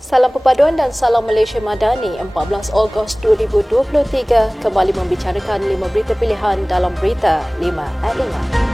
Salam Perpaduan dan Salam Malaysia Madani 14 Ogos 2023 kembali membicarakan lima berita pilihan dalam berita 5 at 5.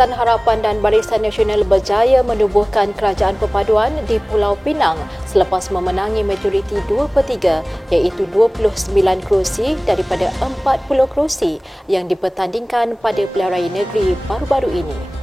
Pakatan Harapan dan Barisan Nasional berjaya menubuhkan kerajaan perpaduan di Pulau Pinang selepas memenangi majoriti 2 per 3 iaitu 29 kerusi daripada 40 kerusi yang dipertandingkan pada raya negeri baru-baru ini.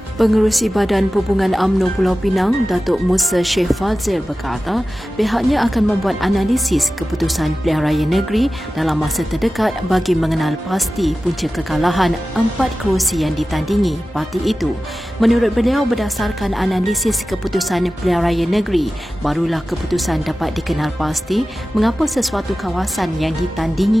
Pengerusi Badan Perhubungan UMNO Pulau Pinang, Datuk Musa Sheikh Fazil berkata pihaknya akan membuat analisis keputusan pilihan raya negeri dalam masa terdekat bagi mengenal pasti punca kekalahan empat kerusi yang ditandingi parti itu. Menurut beliau berdasarkan analisis keputusan pilihan raya negeri, barulah keputusan dapat dikenal pasti mengapa sesuatu kawasan yang ditandingi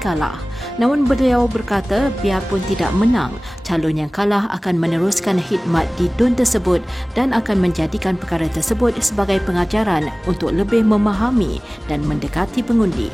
kalah. Namun beliau berkata biarpun tidak menang, calon yang kalah akan meneruskan khidmat di DUN tersebut dan akan menjadikan perkara tersebut sebagai pengajaran untuk lebih memahami dan mendekati pengundi.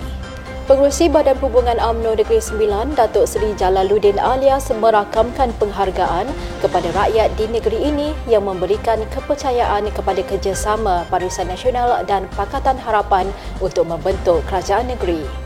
Pengurusi Badan Perhubungan UMNO Negeri Sembilan, Datuk Seri Jalaluddin alias merakamkan penghargaan kepada rakyat di negeri ini yang memberikan kepercayaan kepada kerjasama Barisan Nasional dan Pakatan Harapan untuk membentuk kerajaan negeri.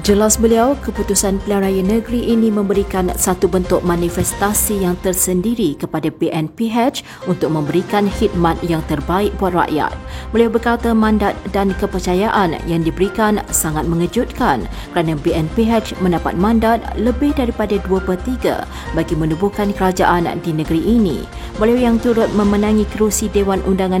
Jelas beliau, keputusan pilihan raya negeri ini memberikan satu bentuk manifestasi yang tersendiri kepada BNPH untuk memberikan khidmat yang terbaik buat rakyat. Beliau berkata mandat dan kepercayaan yang diberikan sangat mengejutkan kerana BNPH mendapat mandat lebih daripada 2 per 3 bagi menubuhkan kerajaan di negeri ini. Beliau yang turut memenangi kerusi Dewan Undangan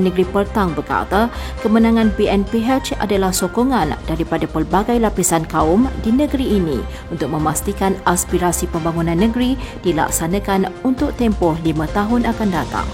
Negeri Pertang berkata kemenangan BNPH adalah sokongan daripada pelbagai lapisan kaum di negeri ini untuk memastikan aspirasi pembangunan negeri dilaksanakan untuk tempoh lima tahun akan datang.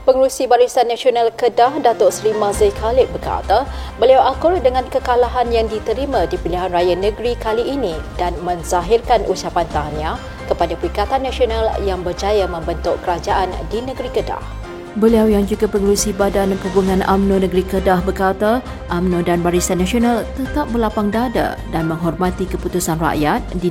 Pengurusi Barisan Nasional Kedah Datuk Seri Mazli Khalid berkata, beliau akur dengan kekalahan yang diterima di pilihan raya negeri kali ini dan menzahirkan ucapan tahniah kepada Perikatan Nasional yang berjaya membentuk kerajaan di negeri Kedah. Beliau yang juga pengurusi Badan Perhubungan UMNO Negeri Kedah berkata, UMNO dan Barisan Nasional tetap berlapang dada dan menghormati keputusan rakyat di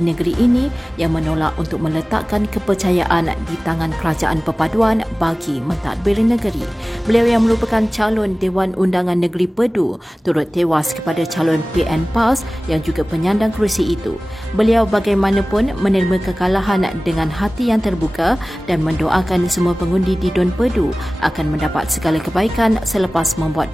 negeri ini yang menolak untuk meletakkan kepercayaan di tangan kerajaan perpaduan bagi mentadbir negeri. Beliau yang merupakan calon Dewan Undangan Negeri Pedu turut tewas kepada calon PN PAS yang juga penyandang kerusi itu. Beliau bagaimanapun menerima kekalahan dengan hati yang terbuka dan mendoakan semua pengundi di Don Pedu akan mendapat segala kebaikan selepas membuat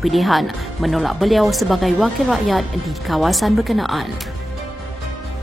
pilihan menolak beliau sebagai wakil rakyat di kawasan berkenaan.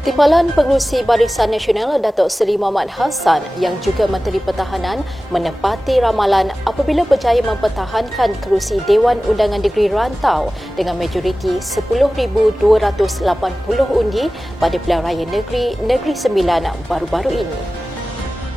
Timbalan Pengerusi Barisan Nasional Datuk Seri Muhammad Hassan yang juga Menteri Pertahanan menepati ramalan apabila berjaya mempertahankan kerusi Dewan Undangan Negeri Rantau dengan majoriti 10,280 undi pada pilihan raya negeri Negeri Sembilan baru-baru ini.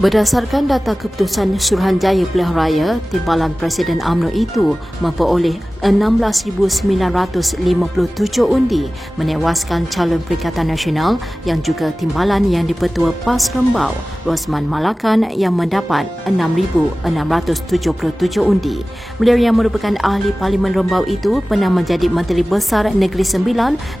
Berdasarkan data keputusan Suruhanjaya Pilihan Raya, timbalan Presiden AMNO itu memperoleh 16,957 undi menewaskan calon Perikatan Nasional yang juga timbalan yang dipertua PAS Rembau, Rosman Malakan yang mendapat 6,677 undi. Beliau yang merupakan ahli Parlimen Rembau itu pernah menjadi Menteri Besar Negeri Sembilan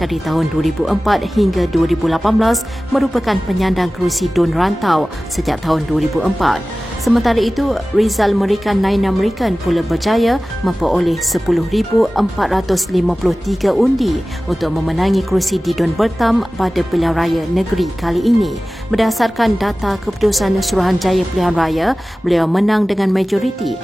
dari tahun 2004 hingga 2018 merupakan penyandang kerusi Don Rantau sejak tahun 2004. Sementara itu, Rizal Merikan Naina Merikan pula berjaya memperoleh 10,453 undi untuk memenangi kerusi di Don Bertam pada pilihan raya negeri kali ini. Berdasarkan data keputusan Suruhanjaya Pilihan Raya, beliau menang dengan majoriti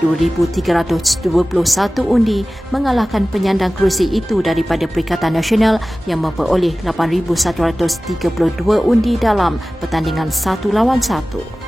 2,321 undi mengalahkan penyandang kerusi itu daripada Perikatan Nasional yang memperoleh 8,132 undi dalam pertandingan satu lawan satu.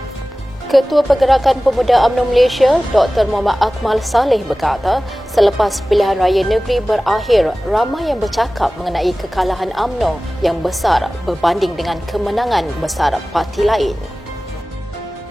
Ketua Pergerakan Pemuda UMNO Malaysia, Dr. Muhammad Akmal Saleh berkata, selepas pilihan raya negeri berakhir, ramai yang bercakap mengenai kekalahan UMNO yang besar berbanding dengan kemenangan besar parti lain.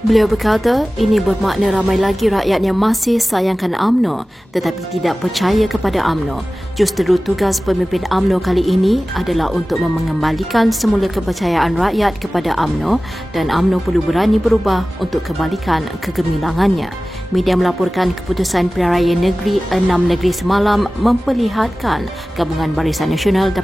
Beliau berkata, ini bermakna ramai lagi rakyat yang masih sayangkan AMNO tetapi tidak percaya kepada AMNO. Justeru tugas pemimpin AMNO kali ini adalah untuk mengembalikan semula kepercayaan rakyat kepada AMNO dan AMNO perlu berani berubah untuk kebalikan kegemilangannya. Media melaporkan keputusan Pilihan Negeri enam negeri semalam memperlihatkan Gabungan Barisan Nasional dan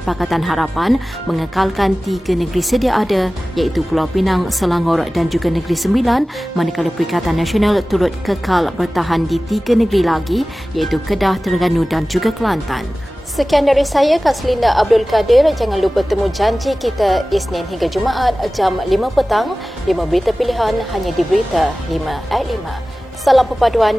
Pakatan Harapan mengekalkan tiga negeri sedia ada iaitu Pulau Pinang, Selangor dan juga Negeri Sembilan manakala Perikatan Nasional turut kekal bertahan di tiga negeri lagi iaitu Kedah, Terengganu dan juga Kelantan. Sekian dari saya, Kaslinda Abdul Kadir. Jangan lupa temu janji kita Isnin hingga Jumaat jam 5 petang. 5 berita pilihan hanya di Berita 5 at 5. Salam perpaduan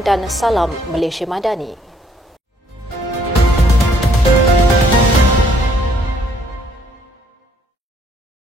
dan salam Malaysia Madani.